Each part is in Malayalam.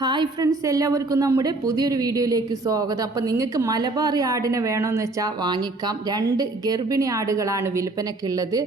ഹായ് ഫ്രണ്ട്സ് എല്ലാവർക്കും നമ്മുടെ പുതിയൊരു വീഡിയോയിലേക്ക് സ്വാഗതം. അപ്പോൾ നിങ്ങൾക്ക് മലബാറി ആടിനെ വേണമെന്ന് വെച്ചാൽ വാങ്ങിക്കാം. രണ്ട് ഗർഭിണി ആടുകളാണ് വിൽപ്പനയ്ക്കുള്ളത്.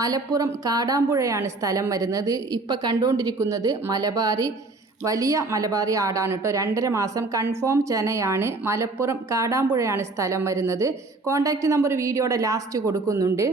മലപ്പുറം കാടാമ്പുഴയാണ് സ്ഥലം വരുന്നത്. ഇപ്പോൾ കണ്ടുകൊണ്ടിരിക്കുന്നത് മലബാറി വലിയ മലബാറി ആടാണ് കേട്ടോ. രണ്ടര മാസം കൺഫേം ചെനയാണ് മലപ്പുറം കാടാമ്പുഴയാണ് സ്ഥലം വരുന്നത്. കോൺടാക്റ്റ് നമ്പർ വീഡിയോയുടെ ലാസ്റ്റ് കൊടുക്കുന്നുണ്ട്.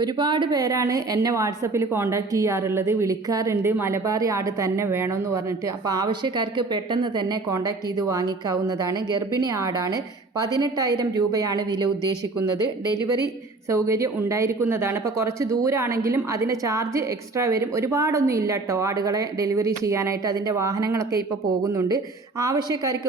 ഒരുപാട് പേരാണ് എന്നെ വാട്സപ്പിൽ കോണ്ടാക്ട് ചെയ്യാറുള്ളത്. വിളിക്കാറുണ്ട്. മലബാറി ആട് തന്നെ വേണമെന്ന് പറഞ്ഞിട്ട്. അപ്പോൾ ആവശ്യക്കാർക്ക് പെട്ടെന്ന് തന്നെ കോണ്ടാക്ട് ചെയ്ത് വാങ്ങിക്കാവുന്നതാണ്. ഗർഭിണി ആടാണ് പതിനെട്ടായിരം രൂപയാണ് വില ഉദ്ദേശിക്കുന്നത്. ഡെലിവറി സൗകര്യം ഉണ്ടായിരിക്കുന്നതാണ്. അപ്പോൾ കുറച്ച് ദൂരാണെങ്കിലും അതിന്റെ ചാർജ് എക്സ്ട്രാ വരും. ഒരുപാടൊന്നും ഇല്ല കേട്ടോ ആടുകളെ ഡെലിവറി ചെയ്യാനായിട്ട്. അതിന്റെ വാഹനങ്ങളൊക്കെ ഇപ്പോൾ പോകുന്നുണ്ട്. ആവശ്യക്കാർക്ക്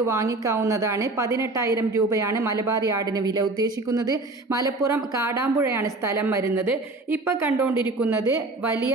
വാങ്ങിക്കാവുന്നതാണ്. പതിനെട്ടായിരം രൂപയാണ് മലബാറി ആടിന് വില ഉദ്ദേശിക്കുന്നത്. മലപ്പുറം കാടാമ്പുഴയാണ് സ്ഥലം വരുന്നത്. ഇപ്പോൾ കണ്ടുകൊണ്ടിരിക്കുന്നത് വലിയ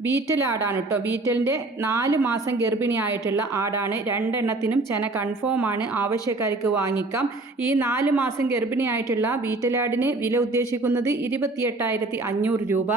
ബീറ്റൽ ആടാണ് കേട്ടോ ബീറ്റലിന്റെ നാല് മാസം ഗർഭിണിയായിട്ടുള്ള ആടാണ്. രണ്ടെണ്ണത്തിനും ചെന കൺഫേം ആണ്. ആവശ്യക്കാർക്ക് വാങ്ങിക്കാം. ഈ നാല് മാസം ഗർഭിണിയായിട്ടുള്ള ബീറ്റലാടിന് വില ഉദ്ദേശിക്കുന്നത് ഇരുപത്തിയെട്ടായിരത്തി അഞ്ഞൂറ് രൂപ.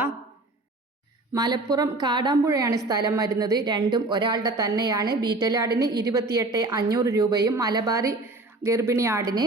മലപ്പുറം കാടാമ്പുഴയാണ് സ്ഥലം വരുന്നത്. രണ്ടും ഒരാളുടെ തന്നെയാണ്. ബീറ്റലാടിന് ഇരുപത്തിയെട്ട് അഞ്ഞൂറ് രൂപയും മലബാറി ഗർഭിണി ആടിന്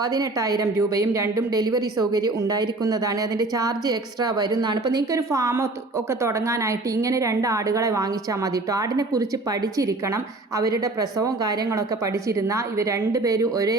പതിനെട്ടായിരം രൂപയും രണ്ടും ഡെലിവറി സൗകര്യം ഉണ്ടായിരിക്കുന്നതാണ്. അതിന്റെ ചാർജ് എക്സ്ട്രാ വരുന്നതാണ്. ഇപ്പോൾ നിങ്ങൾക്കൊരു ഫാം ഒക്കെ തുടങ്ങാനായിട്ട് ഇങ്ങനെ രണ്ട് ആടുകളെ വാങ്ങിച്ചാൽ മതി കേട്ടോ ആടിനെ കുറിച്ച് പഠിച്ചിരിക്കണം. അവരുടെ പ്രസവവും കാര്യങ്ങളൊക്കെ പഠിച്ചിരുന്ന ഇവർ രണ്ടുപേരും ഒരേ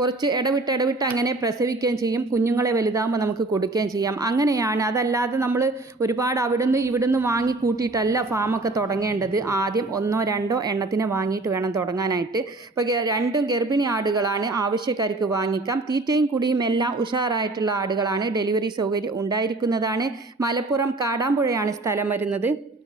കുറച്ച് ഇടവിട്ട് ഇടവിട്ട് അങ്ങനെ പ്രസവിക്കുകയും ചെയ്യും. കുഞ്ഞുങ്ങളെ വലുതാകുമ്പോൾ നമുക്ക് കൊടുക്കുകയും ചെയ്യാം. അങ്ങനെയാണ്. അതല്ലാതെ നമ്മൾ ഒരുപാട് അവിടുന്ന് ഇവിടുന്ന് വാങ്ങി കൂട്ടിയിട്ടല്ല ഫാമൊക്കെ തുടങ്ങേണ്ടത്. ആദ്യം ഒന്നോ രണ്ടോ എണ്ണത്തിനെ വാങ്ങിയിട്ട് വേണം തുടങ്ങാനായിട്ട്. ഇപ്പോൾ രണ്ടും ഗർഭിണി ആടുകളാണ്. ആവശ്യക്കാർക്ക് വാങ്ങിക്കാം. തീറ്റയും കുടിയും എല്ലാം ഉഷാറായിട്ടുള്ള ആടുകളാണ്. ഡെലിവറി സൗകര്യം ഉണ്ടായിരിക്കുന്നതാണ്. മലപ്പുറം കാടാമ്പുഴയാണ് സ്ഥലം വരുന്നത്.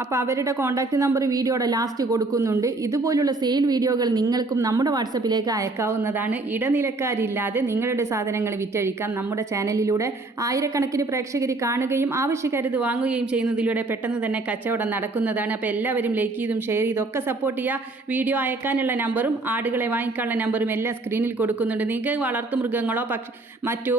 അപ്പോൾ അവരുടെ കോൺടാക്റ്റ് നമ്പർ വീഡിയോയുടെ ലാസ്റ്റ് കൊടുക്കുന്നുണ്ട്. ഇതുപോലുള്ള സെയിൽ വീഡിയോകൾ നിങ്ങൾക്കും നമ്മുടെ വാട്സപ്പിലേക്ക് അയക്കാവുന്നതാണ്. ഇടനിലക്കാരില്ലാതെ നിങ്ങളുടെ സാധനങ്ങൾ വിറ്റഴിക്കാം. നമ്മുടെ ചാനലിലൂടെ ആയിരക്കണക്കിന് പ്രേക്ഷകർ കാണുകയും ആവശ്യക്കാരത് വാങ്ങുകയും ചെയ്യുന്നതിലൂടെ പെട്ടെന്ന് തന്നെ കച്ചവടം നടക്കുന്നതാണ്. അപ്പോൾ എല്ലാവരും ലൈക്ക് ചെയ്തും ഷെയർ ചെയ്തും ഒക്കെ സപ്പോർട്ട് ചെയ്യുക വീഡിയോ അയക്കാനുള്ള നമ്പറും ആടുകളെ വാങ്ങിക്കാനുള്ള നമ്പറും എല്ലാം സ്ക്രീനിൽ കൊടുക്കുന്നുണ്ട്. നിങ്ങൾക്ക് വളർത്തു മൃഗങ്ങളോ പക്ഷ മറ്റു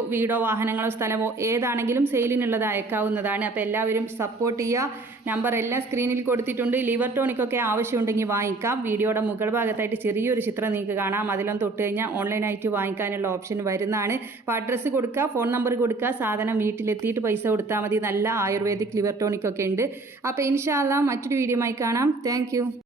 വീടോ വാഹനങ്ങളോ സ്ഥലമോ ഏതാണെങ്കിലും സെയിലിനുള്ളത് അയക്കാവുന്നതാണ്. അപ്പോൾ എല്ലാവരും സപ്പോർട്ട് ചെയ്യുക നമ്പർ എല്ലാം സ്ക്രീനിൽ കൊടുത്തിട്ടുണ്ട്. ലിവർ ടോണിക്കൊക്കെ ആവശ്യമുണ്ടെങ്കിൽ വാങ്ങിക്കാം. വീഡിയോയുടെ മുകൾ ഭാഗത്തായിട്ട് ചെറിയൊരു ചിത്രം നിങ്ങൾക്ക് കാണാം. അതിലൊന്ന് തൊട്ട് കഴിഞ്ഞാൽ ഓൺലൈനായിട്ട് വാങ്ങിക്കാനുള്ള ഓപ്ഷൻ വരുന്നതാണ്. അപ്പോൾ അഡ്രസ്സ് കൊടുക്കുക ഫോൺ നമ്പർ കൊടുക്കുക സാധനം വീട്ടിലെത്തിയിട്ട് പൈസ കൊടുത്താൽ മതി. നല്ല ആയുർവേദിക് ലിവർ ടോണിക്കൊക്കെ ഉണ്ട്. അപ്പോൾ ഇൻഷാല്ല മറ്റൊരു വീഡിയോ ആയി കാണാം താങ്ക്